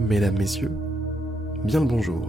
Mesdames, Messieurs, bien le bonjour.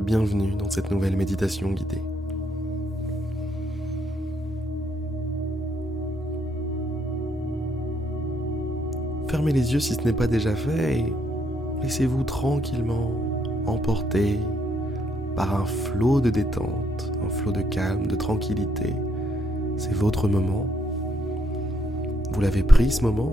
Bienvenue dans cette nouvelle méditation guidée. Fermez les yeux si ce n'est pas déjà fait et laissez-vous tranquillement emporter par un flot de détente, un flot de calme, de tranquillité. C'est votre moment. Vous l'avez pris ce moment?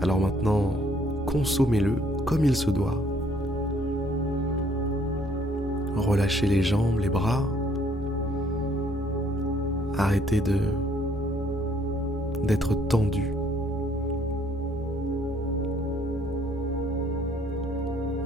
Alors maintenant, consommez-le comme il se doit. Relâchez les jambes, les bras. Arrêtez de d'être tendu.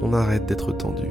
On arrête d'être tendu.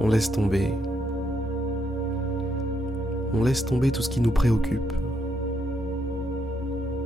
On laisse tomber. On laisse tomber tout ce qui nous préoccupe.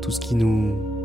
Tout ce qui nous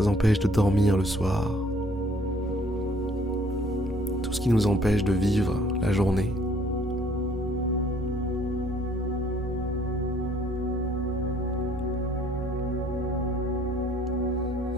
empêche de dormir le soir. Tout ce qui nous empêche de vivre la journée.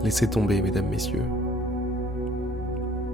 Laissez tomber, mesdames, messieurs.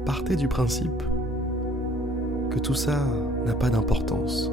Partez du principe que tout ça n'a pas d'importance.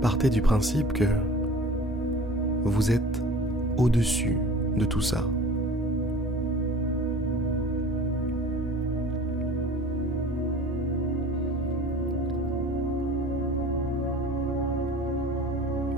Partez du principe que vous êtes au-dessus de tout ça.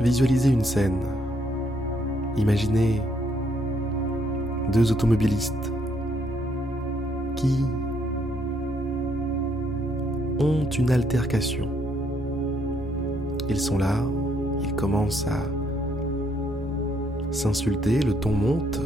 Visualisez une scène. Imaginez deux automobilistes qui ont une altercation. Ils sont là, ils commencent à s'insulter, le ton monte.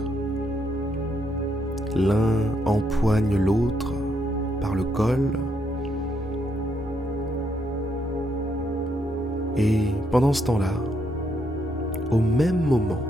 L'un empoigne l'autre par le col. Et pendant ce temps-là, au même moment,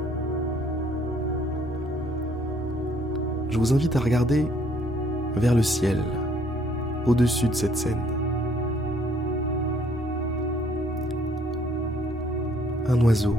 je vous invite à regarder vers le ciel, au-dessus de cette scène. Un oiseau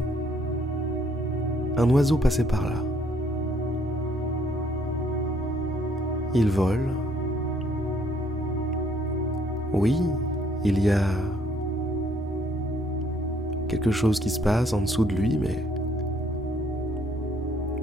un oiseau passait par là. Il vole. Oui, il y a quelque chose qui se passe en dessous de lui, mais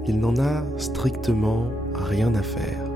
il n'en a strictement rien à faire.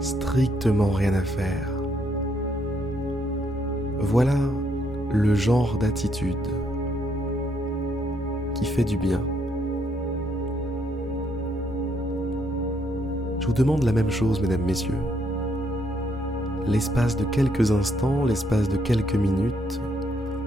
Strictement rien à faire. Voilà le genre d'attitude fait du bien. Je vous demande la même chose, mesdames, messieurs. L'espace de quelques instants, l'espace de quelques minutes,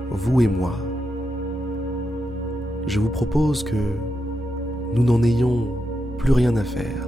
vous et moi, je vous propose que nous n'en ayons plus rien à faire.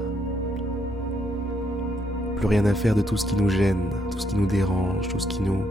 Plus rien à faire de tout ce qui nous gêne, tout ce qui nous dérange, tout ce qui nous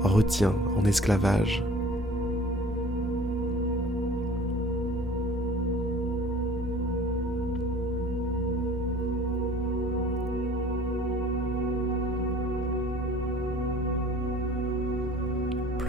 retient en esclavage.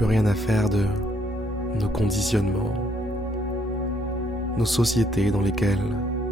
Rien à faire de nos conditionnements, nos sociétés dans lesquelles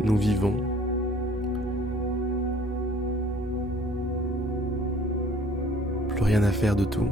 nous vivons. Plus rien à faire de tout.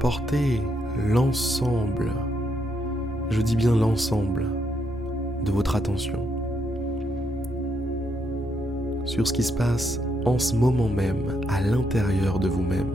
Portez l'ensemble, je dis bien l'ensemble, de votre attention sur ce qui se passe en ce moment même à l'intérieur de vous-même.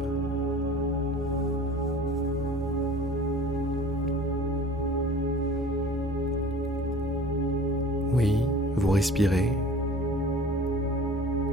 Oui, vous respirez.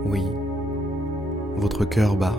Oui, votre cœur bat.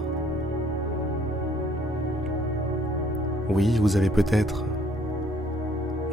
Oui, vous avez peut-être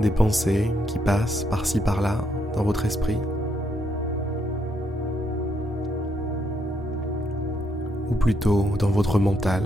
des pensées qui passent par-ci par-là dans votre esprit. Plutôt dans votre mental.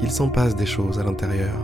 Il s'en passe des choses à l'intérieur.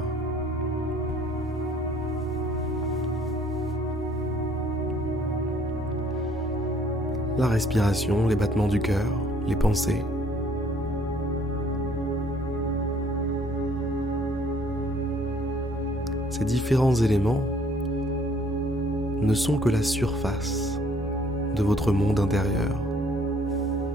la respiration, les battements du cœur, les pensées. Ces différents éléments ne sont que la surface de votre monde intérieur.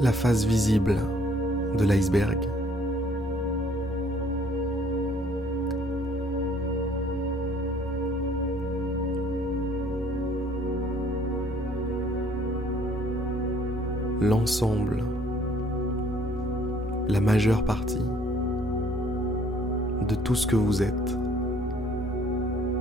La face visible de l'iceberg. L'ensemble, la majeure partie de tout ce que vous êtes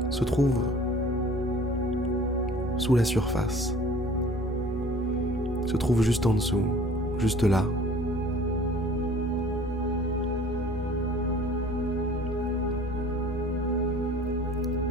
se trouve sous la surface, se trouve juste en dessous, juste là.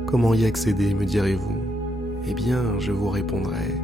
Comment y accéder, me direz-vous? Eh bien, je vous répondrai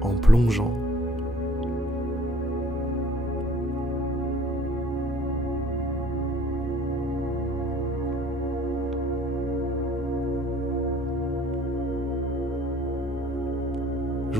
en plongeant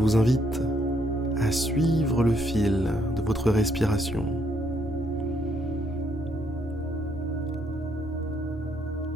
vous invite à suivre le fil de votre respiration.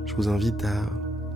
Je vous invite à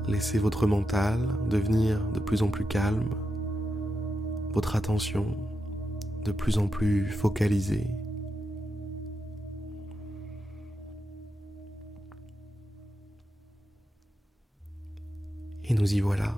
laisser votre mental devenir de plus en plus calme, votre attention de plus en plus focalisée. Et nous y voilà.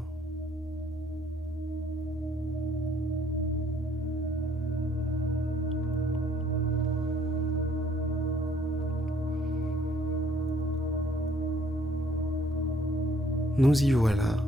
Nous y voilà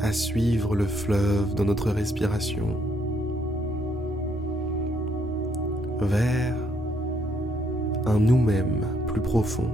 à suivre le fleuve de notre respiration. Vers un nous-mêmes plus profond,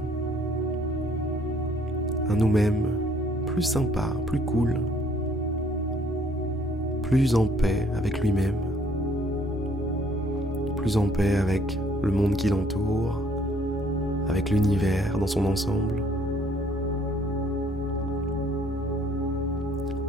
un nous-mêmes plus sympa, plus cool, plus en paix avec lui-même, plus en paix avec le monde qui l'entoure, avec l'univers dans son ensemble.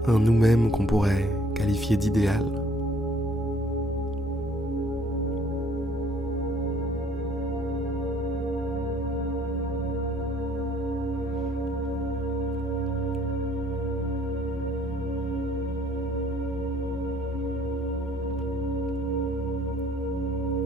Un nous-mêmes qu'on pourrait qualifier d'idéal.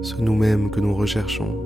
Ce nous-mêmes que nous recherchons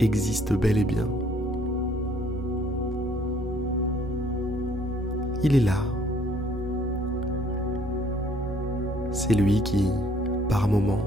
existe bel et bien. Il est là, c'est lui qui, par moment,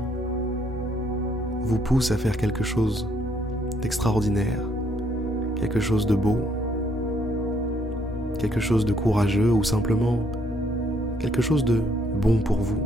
vous pousse à faire quelque chose d'extraordinaire, quelque chose de beau, quelque chose de courageux ou simplement quelque chose de bon pour vous.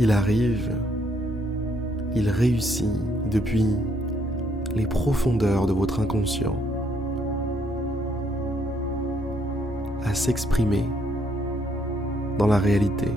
Il arrive, il réussit depuis les profondeurs de votre inconscient à s'exprimer dans la réalité.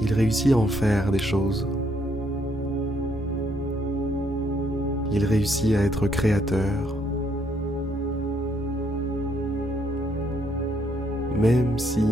Il réussit à en faire des choses. Il réussit à être créateur. Même si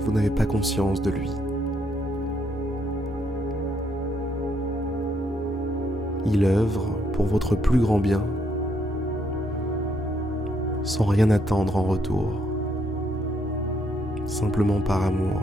vous n'avez pas conscience de lui. Il œuvre pour votre plus grand bien sans rien attendre en retour, simplement par amour,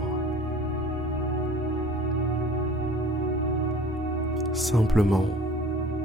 simplement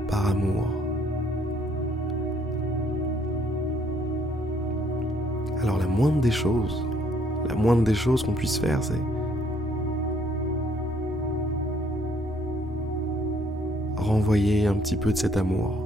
par amour. Alors la moindre des choses, la moindre des choses qu'on puisse faire, c'est renvoyer un petit peu de cet amour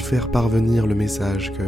faire parvenir le message que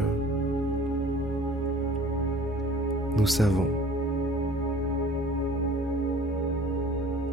nous savons.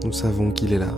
Nous savons qu'il est là.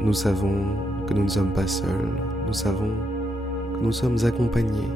Nous savons que nous ne sommes pas seuls, nous savons que nous sommes accompagnés.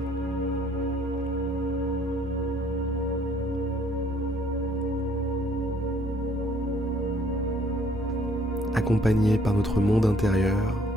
Accompagnés par notre monde intérieur,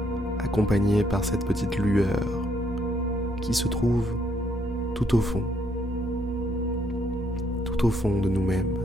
accompagnés par cette petite lueur qui se trouve tout au fond, tout au fond de nous-mêmes.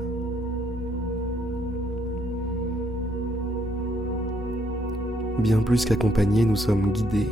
Bien plus qu'accompagnés, nous sommes guidés.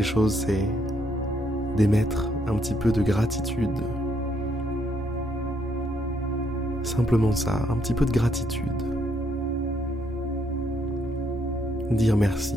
Des choses, c'est d'émettre un petit peu de gratitude. Simplement ça, un petit peu de gratitude. Dire merci.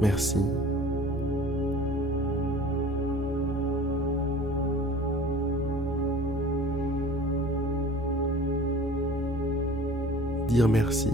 Merci. Dire merci.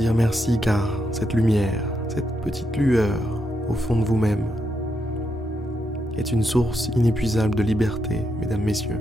Dire merci car cette lumière, cette petite lueur au fond de vous-même est une source inépuisable de liberté, mesdames, messieurs.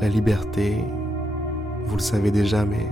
La liberté, vous le savez déjà, mais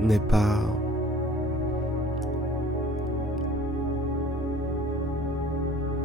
n'est pas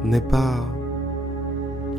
n'est pas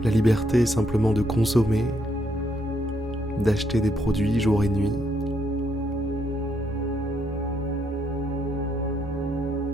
la liberté simplement de consommer, d'acheter des produits jour et nuit,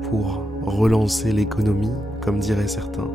pour relancer l'économie, comme diraient certains.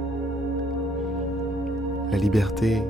La liberté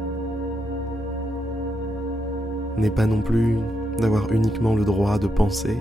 n'est pas non plus d'avoir uniquement le droit de penser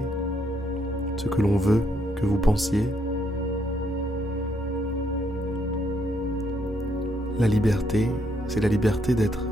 ce que l'on veut que vous pensiez, La liberté, c'est la liberté d'être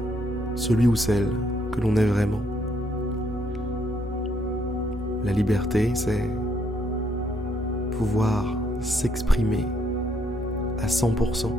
celui ou celle que l'on est vraiment. La liberté, c'est pouvoir s'exprimer à 100%,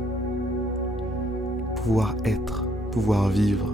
pouvoir être, pouvoir vivre,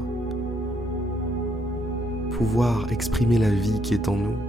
pouvoir exprimer la vie qui est en nous.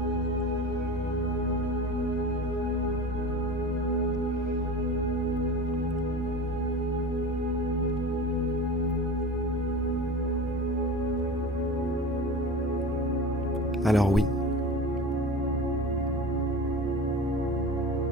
Alors oui,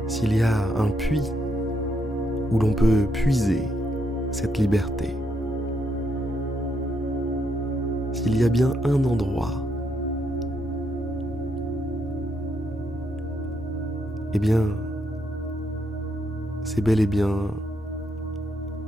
s'il y a un puits où l'on peut puiser cette liberté, s'il y a bien un endroit, eh bien, c'est bel et bien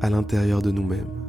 à l'intérieur de nous-mêmes.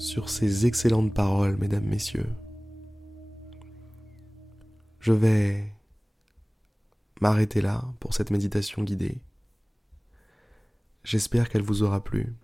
Sur ces excellentes paroles, mesdames, messieurs. Je vais m'arrêter là pour cette méditation guidée. J'espère qu'elle vous aura plu.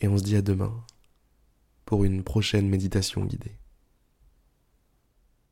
Et on se dit à demain pour une prochaine méditation guidée.